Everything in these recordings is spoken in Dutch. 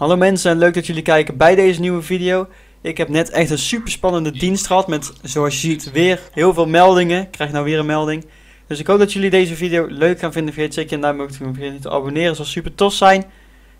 Hallo mensen en leuk dat jullie kijken bij deze nieuwe video. Ik heb net echt een super spannende dienst gehad met, zoals je ziet, weer heel veel meldingen. Ik krijg nou weer een melding. Dus ik hoop dat jullie deze video leuk gaan vinden. Vergeet zeker een duim omhoog te niet te abonneren, zal super tof zijn.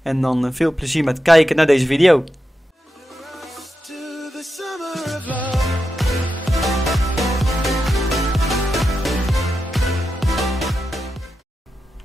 En dan eh, veel plezier met kijken naar deze video.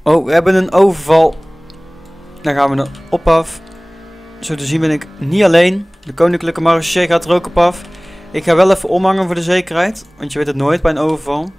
Oh, we hebben een overval. Daar gaan we dan op af. Zo te zien ben ik niet alleen. De koninklijke marechaussee gaat er ook op af. Ik ga wel even omhangen voor de zekerheid. Want je weet het nooit bij een overval.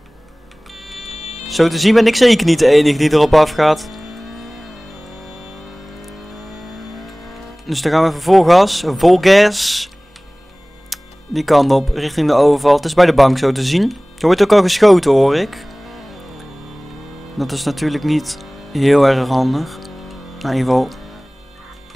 Zo te zien ben ik zeker niet de enige die erop afgaat. Dus dan gaan we even vol gas. Vol gas. Die kant op, richting de overval. Het is bij de bank zo te zien. Er wordt ook al geschoten hoor ik. Dat is natuurlijk niet heel erg handig. Nou, in ieder geval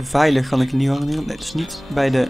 veilig kan ik niet garanderen. Nee, is niet bij de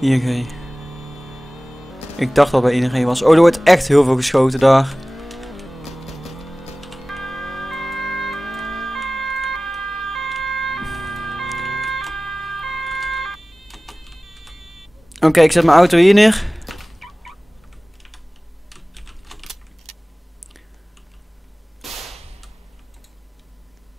ING. Ik dacht dat bij ING was. Oh, er wordt echt heel veel geschoten daar. Oké, ik zet mijn auto hier neer.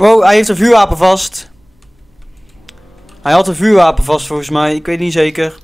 Wow, hij heeft een vuurwapen vast. Hij had een vuurwapen vast volgens mij. Ik weet niet zeker.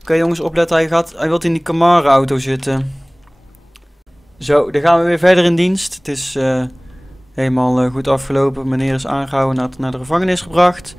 Oké jongens, opletten. Hij, gaat, hij wil in die Camaro auto zitten. Zo, dan gaan we weer verder in dienst. Het is eh, helemaal eh, goed afgelopen. Meneer is aangehouden naar, naar de gevangenis gebracht.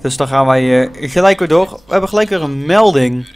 Dus dan gaan wij eh, gelijk weer door. We hebben gelijk weer een melding.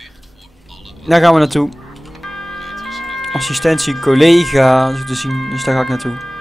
Daar gaan we naartoe. Assistentie collega, zo te zien. Dus daar ga ik naartoe.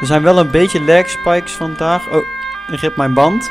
Er zijn wel een beetje lag spikes vandaag. Oh, ik heb mijn band.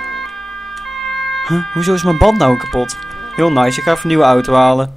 Huh, hoezo is mijn band nou kapot? Heel nice, ik ga even een nieuwe auto halen.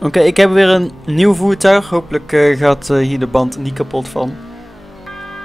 Oké, ik heb weer een nieuw voertuig. Hopelijk eh, gaat eh, hier de band niet kapot van.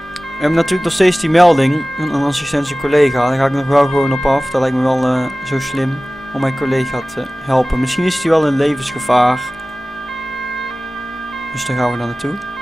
We hebben natuurlijk nog steeds die melding. Een, assistentie collega. Daar ga ik nog wel gewoon op af. Dat lijkt me wel eh, zo slim om mijn collega te helpen. Misschien is hij wel in levensgevaar. Dus daar gaan we dan naartoe.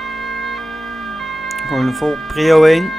Gewoon prio 1.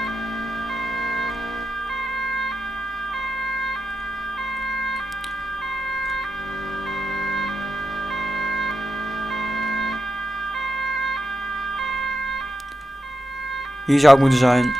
Hier zou ik moeten zijn.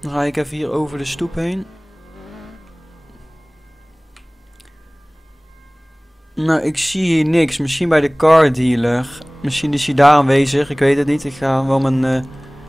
Dan ga ik even hier over de stoep heen. Nou, ik zie hier niks. Misschien bij de car dealer. Misschien is hij daar aanwezig. Ik weet het niet. Ik ga wel mijn eh,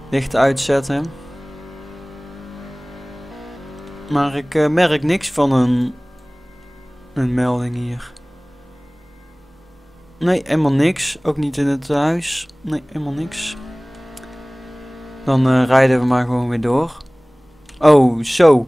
licht uitzetten. Maar ik eh, merk niks van een, een melding hier. Nee, helemaal niks. Ook niet in het huis. Nee, helemaal niks. Dan eh, rijden we maar gewoon weer door. Oh, zo.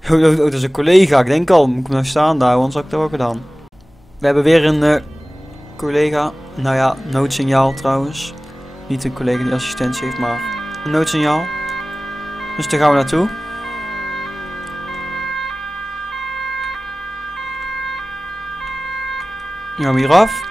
Oh, oh, dat is een collega. Ik denk al, moet ik nou staan daar, anders had ik dat ook gedaan. We hebben weer een collega. Nou ja, noodsignaal trouwens. Niet een collega die assistentie heeft, maar een noodsignaal. Dus daar gaan we naartoe. Dan gaan we hier af.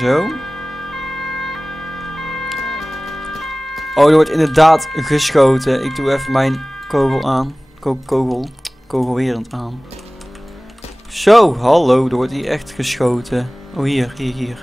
Zo. Oh, er wordt inderdaad geschoten. Ik doe even mijn kogel aan. Ko kogel. Kogelwerend aan. Zo, hallo. Er wordt hier echt geschoten. Oh, hier, hier, hier.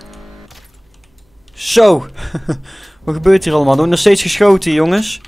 Zo. Wat gebeurt hier allemaal? Er wordt nog steeds geschoten, jongens.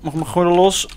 Mag me gewoon los.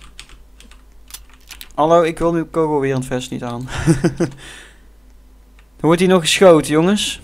Hallo, ik wil nu kogelwerend vest niet aan. er wordt hier nog geschoten, jongens.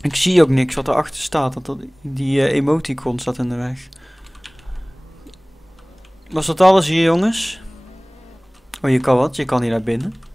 Ik zie ook niks wat erachter staat. Dat, die eh, emoticon staat in de weg. Was dat alles hier, jongens? Oh, je kan wat. Je kan hier naar binnen.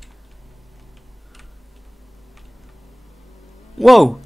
Wow.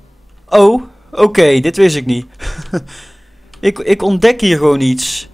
Oh, oké. dit wist ik niet. ik, ik ontdek hier gewoon iets.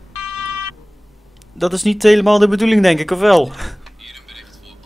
Dat is niet helemaal de bedoeling, denk ik, of wel?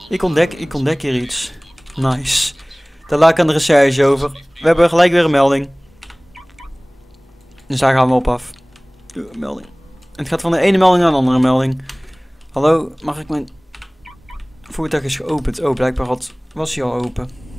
ik, ontdek, ik ontdek hier iets. Nice. Daar laat ik aan de recherche over. We hebben gelijk weer een melding. Dus daar gaan we op af. Uh, melding. Het gaat van de ene melding naar de andere melding. Hallo, mag ik mijn voertuig is geopend. Oh, blijkbaar had, was hij al open.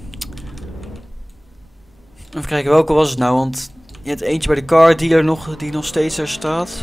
Even kijken, welke was het nou? Want je hebt eentje bij de car dealer nog, die nog steeds daar staat.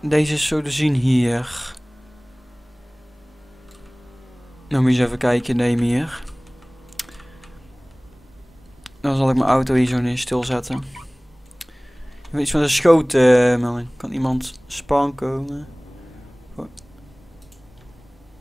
Deze is zo te zien hier. Dan moet je eens even kijken, neem hier. Dan zal ik mijn auto hier zo neer stilzetten. Ik weet iets van de schoot, eh, melding. Kan iemand span komen?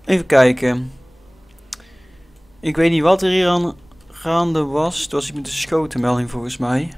Even kijken. Ik weet niet wat er hier aan gaande was. Het was iets met de schotenmelding volgens mij.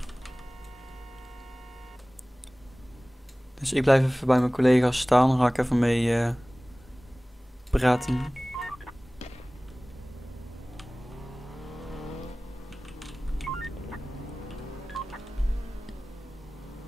Dus ik blijf even bij mijn collega's staan. Dan ga ik even mee eh, praten.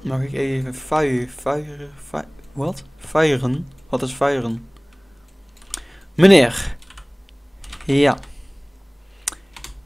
Mag ik even vuieren? Vuieren? Vu wat? Vuieren? Wat is vuieren? Meneer. Ja.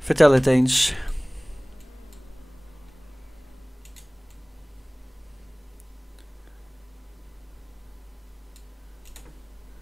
Vertel het eens.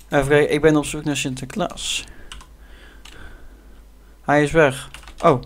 Kijken, ik ben op zoek naar Sinterklaas. Hij is weg. Oh.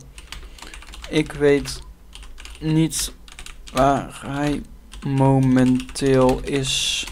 Ik weet niet waar hij momenteel is.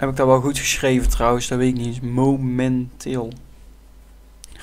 Heb ik dat wel goed geschreven trouwens? Dat weet ik niet eens. Momenteel.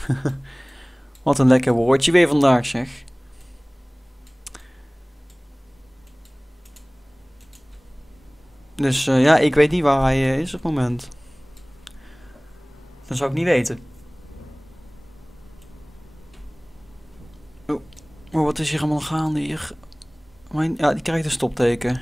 Wat een lekker woordje weer vandaag zeg. Dus eh, ja, ik weet niet waar hij eh, is op het moment. Dat zou ik niet weten. Oh, oh wat is hier allemaal gaande hier? Mijn, ja, die krijgt een stopteken.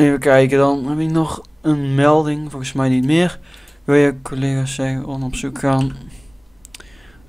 Even kijken, dan heb ik nog een melding. Volgens mij niet meer. Wil je collega's zeggen om op zoek gaan?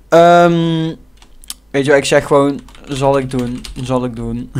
Ehm, weet je wat, ik zeg gewoon, zal ik doen, zal ik doen.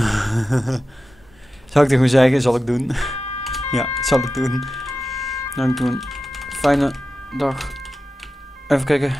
zal ik er gewoon zeggen, zal ik doen. ja, zal ik doen. Zal ik doen. Fijne dag. Even kijken.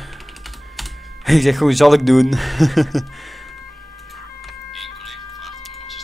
Ik zeg gewoon, zal ik doen.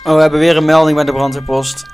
oh, we hebben weer een melding bij de brandweerpost.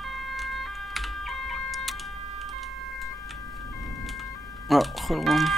Oh, goed man.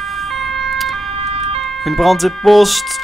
In de brandweerpost.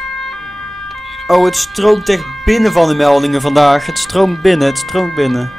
Oh, het stroomt echt binnen van de meldingen vandaag. Het stroomt binnen, het stroomt binnen.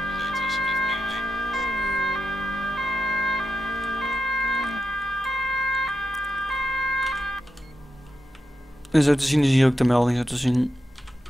En zo te zien is hier ook de melding, zo te zien.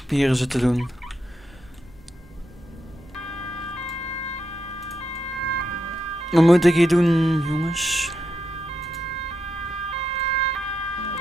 Hier is het te doen. Wat moet ik hier doen, jongens?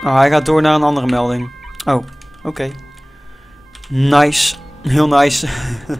Oh, hij gaat door naar een andere melding. Oh, oké. Nice. Heel nice.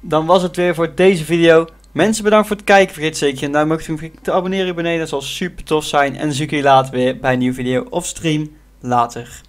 Dan was het weer voor deze video. Mensen bedankt voor het kijken. Vergeet zeker een duim omhoog te abonneren beneden. Dat zal super tof zijn. En dan zie ik jullie later weer bij een nieuwe video of stream. Later.